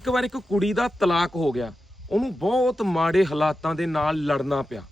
ਇੱਕ ਵਾਰ ਇੱਕ ਕੁੜੀ ਦਾ ਤਲਾਕ ਹੋ ਗਿਆ। ਉਹਨੂੰ ਬਹੁਤ ਮਾੜੇ ਹਾਲਾਤਾਂ ਦੇ ਨਾਲ ਲੜਨਾ ਪਿਆ।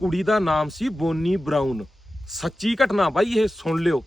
ਕੁੜੀ ਦਾ ਨਾਮ ਸੀ ਬੋਨੀ ਬਰਾਊਨ। ਸੱਚੀ ਘਟਨਾ ਬਾਈ, ਇਹ ਸੁਣ ਲਿਓ।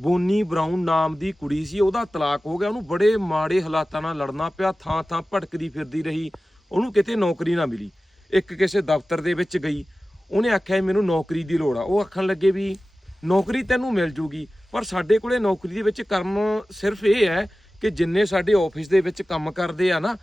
ਬੋਨੀ ਬਰਾਊਨ ਨਾਮ ਦੀ ਕੁੜੀ ਸੀ, ਉਹਦਾ ਤਲਾਕ ਹੋ ਗਿਆ। ਉਹਨੂੰ ਬੜੇ ਮਾੜੇ ਹਾਲਾਤਾਂ ਨਾਲ ਲੜਨਾ ਪਿਆ। ਥਾਂ ਥਾਂ ਭਟਕਦੀ ਫਿਰਦੀ ਰਹੀ। ਉਹਨੂੰ ਕਿਤੇ ਨੌਕਰੀ ਨਾ ਮਿਲੀ। ਇੱਕ ਕਿਸੇ ਦਫ਼ਤਰ ਦੇ ਵਿੱਚ ਗਈ। ਉਹਨੇ ਆਖਿਆ ਮੈਨੂੰ ਨੌਕਰੀ ਦੀ ਲੋੜ ਆ। ਉਹ ਆਖਣ ਲੱਗੇ ਵੀ, ਨੌਕਰੀ ਤੈਨੂੰ ਮਿਲ ਜੂਗੀ, ਪਰ ਸਾਡੇ ਕੋਲੇ ਨੌਕਰੀ ਦੇ ਵਿੱਚ ਕਰਮ ਸਿਰਫ ਇਹ ਹੈ ਕਿ ਜਿੰਨੇ ਸਾਡੇ ਆਫਿਸ ਦੇ ਵਿੱਚ ਕੰਮ ਕਰਦੇ ਆ ਨਾ,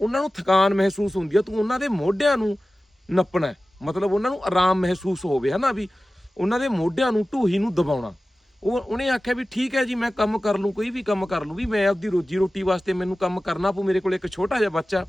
ਉਹਨਾਂ ਨੂੰ ਥਕਾਨ ਮਹਿਸੂਸ ਹੁੰਦੀ ਆ, ਤੂੰ ਉਹਨਾਂ ਦੇ ਮੋਢਿਆਂ ਨੂੰ ਨੱਪਣਾ ਮਤਲਬ ਉਹਨਾਂ ਨੂੰ ਆਰਾਮ ਮਹਿਸੂਸ ਹੋਵੇ, ਹਨਾ ਵੀ ਉਹਨਾਂ ਦੇ ਮੋਢਿਆਂ ਨੂੰ, ਢੂਹੀ ਨੂੰ ਦਬਾਉਣਾ। ਉਹ ਉਹਨੇ ਆਖਿਆ ਵੀ ਠੀਕ ਹੈ ਜੀ, ਮੈਂ ਕੰਮ ਕਰ ਲੂੰ, ਕੋਈ ਵੀ ਕੰਮ ਕਰ ਲੂੰ, ਵੀ ਮੈਂ ਆਪਦੀ ਰੋਜੀ ਰੋਟੀ ਵਾਸਤੇ ਮੈਨੂੰ ਕੰਮ ਕਰਨਾ ਪਊ, ਮੇਰੇ ਕੋਲ ਇੱਕ ਛੋਟਾ ਜਿਹਾ ਬੱਚਾ।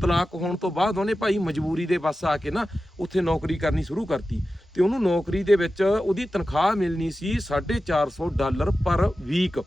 ਤਲਾਕ ਹੋਣ ਤੋਂ ਬਾਅਦ ਉਹਨੇ ਭਾਈ ਮਜਬੂਰੀ ਦੇ ਵੱਸ ਆ ਕੇ ਨਾ ਉੱਥੇ ਨੌਕਰੀ ਕਰਨੀ ਸ਼ੁਰੂ ਕਰਤੀ। ਤੇ ਉਹਨੂੰ ਨੌਕਰੀ ਦੇ ਵਿੱਚ ਉਹਦੀ ਤਨਖਾਹ ਮਿਲਣੀ ਸੀ 450 ਡਾਲਰ ਪਰ ਵੀਕ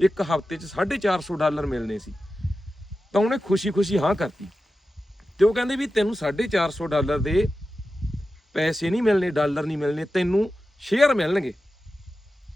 ਇੱਕ ਹਫ਼ਤੇ 'ਚ 450 ਡਾਲਰ ਮਿਲਣੇ ਸੀ। ਤਾਂ ਉਹਨੇ ਖੁਸ਼ੀ-ਖੁਸ਼ੀ ਹਾਂ ਕਰਤੀ। ਤੇ ਉਹ ਕਹਿੰਦੇ ਵੀ ਤੈਨੂੰ 450 ਡਾਲਰ ਦੇ ਪੈਸੇ ਨਹੀਂ ਮਿਲਣੇ, ਡਾਲਰ ਨਹੀਂ ਮਿਲਣੇ, ਤੈਨੂੰ ਸ਼ੇਅਰ ਮਿਲਣਗੇ।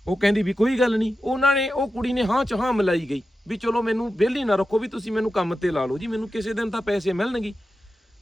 ਉਹ ਕਹਿੰਦੀ ਵੀ ਕੋਈ ਗੱਲ ਨਹੀਂ। ਉਹਨਾਂ ਨੇ, ਉਹ ਕੁੜੀ ਨੇ ਹਾਂ ਚ ਹਾਂ ਮਿਲਾਈ ਗਈ ਵੀ ਚਲੋ ਮੈਨੂੰ ਵਿਹਲੀ ਨਾ ਰੱਖੋ ਵੀ ਤੁਸੀਂ ਮੈਨੂੰ ਕੰਮ ਤੇ ਲਾ ਲਓ ਜੀ, ਮੈਨੂੰ ਕਿਸੇ ਦਿਨ ਤਾਂ ਪੈਸੇ ਮਿਲਣਗੇ।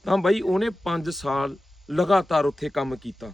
ਤਾਂ ਬਾਈ ਉਹਨੇ 5 ਸਾਲ ਲਗਾਤਾਰ ਉੱਥੇ ਕੰਮ ਕੀਤਾ।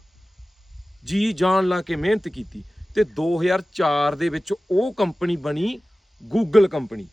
ਜੀ ਜਾਨ ਲਾ ਕੇ ਮਿਹਨਤ ਕੀਤੀ। ਤੇ 2004 ਦੇ ਵਿੱਚ ਉਹ ਕੰਪਨੀ ਬਣੀ ਗੂਗਲ ਕੰਪਨੀ।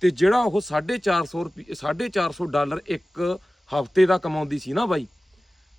ਤੇ ਜਿਹੜਾ ਉਹ 450 ਰੁਪਏ 450 ਡਾਲਰ ਇੱਕ ਹਫ਼ਤੇ ਦਾ ਕਮਾਉਂਦੀ ਸੀ ਨਾ ਬਾਈ,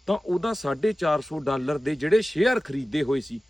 ਤਾਂ ਉਹਦਾ 450 ਡਾਲਰ ਦੇ ਜਿਹੜੇ ਸ਼ੇਅਰ ਖਰੀਦੇ ਹੋਏ ਸੀ,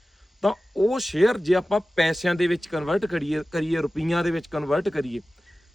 ਤਾਂ ਉਹ ਸ਼ੇਅਰ ਜੇ ਆਪਾਂ ਪੈਸਿਆਂ ਦੇ ਵਿੱਚ ਕਨਵਰਟ ਕਰੀਏ ਕਰੀਏ, ਰੁਪਈਆਂ ਦੇ ਵਿੱਚ ਕਨਵਰਟ ਕਰੀਏ,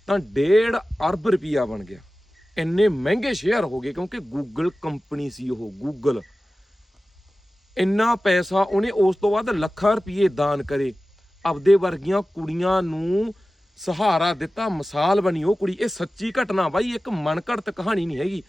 ਤਾਂ 1.5 ਅਰਬ ਰੁਪਈਆ ਬਣ ਗਿਆ। ਇੰਨੇ ਮਹਿੰਗੇ ਸ਼ੇਅਰ ਹੋ ਗਏ ਕਿਉਂਕਿ ਗੂਗਲ ਕੰਪਨੀ ਸੀ ਉਹ ਗੂਗਲ ਇੰਨਾ ਪੈਸਾ ਉਹਨੇ ਉਸ ਤੋਂ ਬਾਅਦ ਲੱਖਾਂ ਰੁਪਏ ਦਾਨ ਕਰੇ। ਆਪਦੇ ਵਰਗੀਆਂ ਕੁੜੀਆਂ ਨੂੰ ਸਹਾਰਾ ਦਿੱਤਾ, ਮਿਸਾਲ ਬਣੀ ਉਹ ਕੁੜੀ। ਇਹ ਸੱਚੀ ਘਟਨਾ ਬਾਈ, ਇੱਕ ਮਨਘੜਤ ਕਹਾਣੀ ਨਹੀਂ ਹੈਗੀ।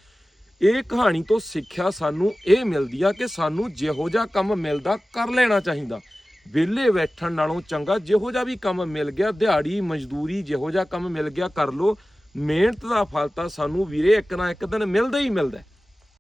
ਇਹ ਕਹਾਣੀ ਤੋਂ ਸਿੱਖਿਆ ਸਾਨੂੰ ਇਹ ਮਿਲਦੀ ਆ ਕਿ ਸਾਨੂੰ ਜਿਹੋ ਜਿਹਾ ਕੰਮ ਮਿਲਦਾ, ਕਰ ਲੈਣਾ ਚਾਹੀਦਾ। ਵਿਹਲੇ ਬੈਠਣ ਨਾਲੋਂ ਚੰਗਾ ਜਿਹੋ ਜਿਹਾ ਵੀ ਕੰਮ ਮਿਲ ਗਿਆ, ਦਿਹਾੜੀ, ਮਜ਼ਦੂਰੀ ਜਿਹੋ ਜਿਹਾ ਕੰਮ ਮਿਲ ਗਿਆ, ਕਰ ਲੋ ਮਿਹਨਤ ਦਾ ਫਲ ਤਾਂ ਸਾਨੂੰ ਵੀਰੇ ਇੱਕ ਨਾ ਇੱਕ ਦਿਨ ਮਿਲਦਾ ਹੀ ਮਿਲਦਾ।